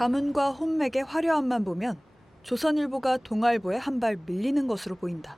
가문과 혼맥의 화려함만 보면 조선일보가 동아일보에 한 발 밀리는 것으로 보인다.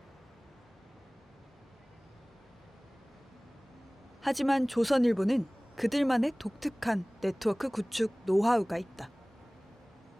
하지만 조선일보는 그들만의 독특한 네트워크 구축 노하우가 있다.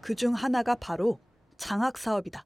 그 중 하나가 바로 장학 사업이다.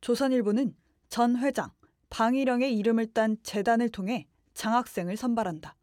조선일보는 전 회장 방일영의 이름을 딴 재단을 통해 장학생을 선발한다.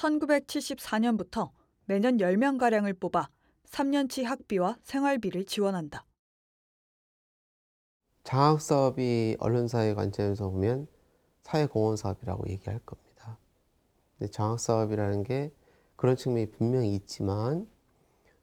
1974년부터 매년 10명가량을 뽑아 3년치 학비와 생활비를 지원한다. 장학 사업이 언론사의 관점에서 보면 사회공헌 사업이라고 얘기할 겁니다. 근데 장학 사업이라는 게 그런 측면이 분명히 있지만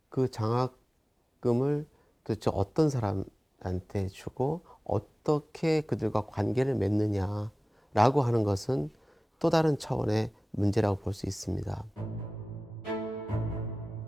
그 장학금을 도대체 어떤 사람한테 주고 어떻게 그들과 관계를 맺느냐라고 하는 것은 또 다른 차원의 문제라고 볼 수 있습니다.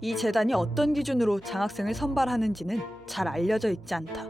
이 재단이 어떤 기준으로 장학생을 선발하는지는 잘 알려져 있지 않다.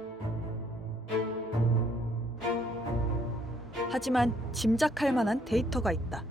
하지만 짐작할 만한 데이터가 있다.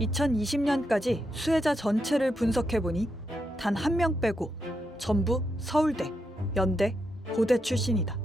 2020년까지 수혜자 전체를 분석해 보니 단 한 명 빼고 전부 서울대, 연대, 고대 출신이다.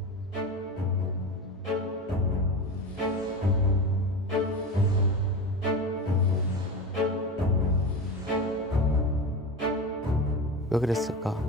왜 그랬을까?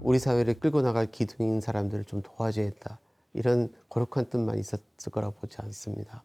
우리 사회를 끌고 나갈 기둥인 사람들을 좀 도와줘야 했다. 이런 거룩한 뜻만 있었을 거라 보지 않습니다.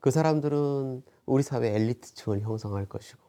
그 사람들은 우리 사회 엘리트층을 형성할 것이고,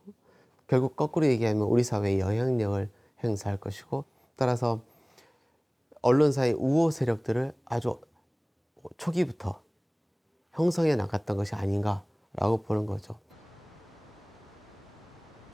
결국 거꾸로 얘기하면 우리 사회의 영향력을 행사할 것이고, 따라서 언론사의 우호 세력들을 아주 초기부터 형성해 나갔던 것이 아닌가라고 보는 거죠.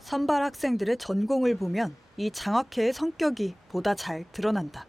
선발 학생들의 전공을 보면 이 장학회의 성격이 보다 잘 드러난다.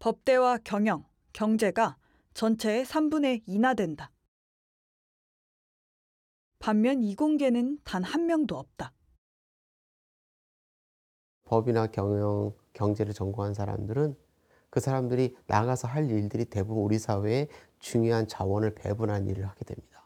법대와 경영, 경제가 전체의 3분의 2나 된다. 반면 이공계는 단 한 명도 없다. 법이나 경영, 경제를 전공한 사람들은 그 사람들이 나가서 할 일들이 대부분 우리 사회에 중요한 자원을 배분한 일을 하게 됩니다.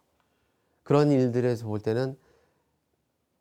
그런 일들에서 볼 때는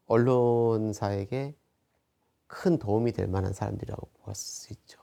언론사에게 큰 도움이 될 만한 사람들이라고 볼 수 있죠.